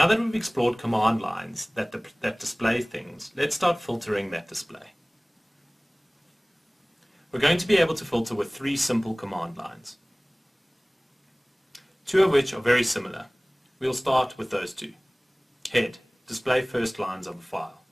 Now that we've explored command lines that, that display things, let's start filtering that display. We're going to be able to filter with three simple command lines, two of which are very similar. We'll start with those two. Head, display first lines of a file,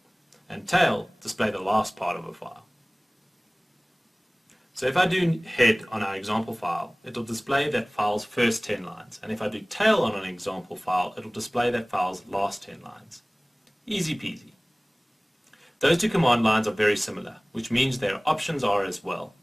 and tail, display the last part of a file. So if I do head on our example file, it'll display that file's first 10 lines. And if I do tail on an example file, it'll display that file's last 10 lines. Easy peasy. Those two command lines are very similar, which means their options are as well.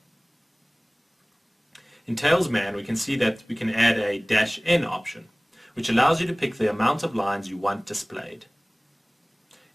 In tail's man, we can see that we can add a dash n option, which allows you to pick the amount of lines you want displayed.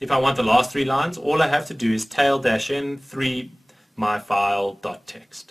If I want the last three lines, all I have to do is tail dash n 3 myfile.txt.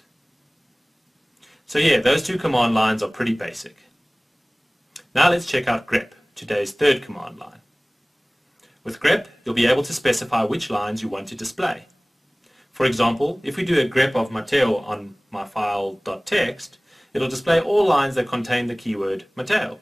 So yeah, those two command lines are pretty basic. Now let's check out grep, today's third command line. With grep, you'll be able to specify which lines you want to display. For example, if we do a grep of Mateo on myfile.txt, it'll display all lines that contain the keyword Mateo.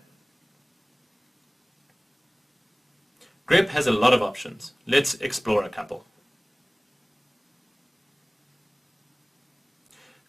grep has a lot of options. Let's explore a couple.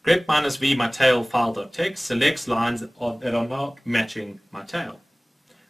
Grep minus v my file.txt selects lines that are not matching my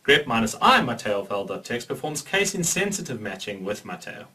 grep minus i my file.txt performs case insensitive matching with my.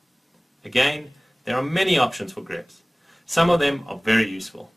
Again, there are many options for greps. Some of them are very useful.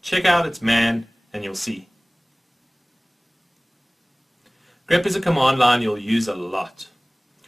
Check out its man and you'll see. grep is a command line you'll use a lot.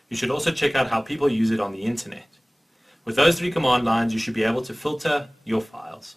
You should also check out how people use it on the internet. With those three command lines, you should be able to filter your files.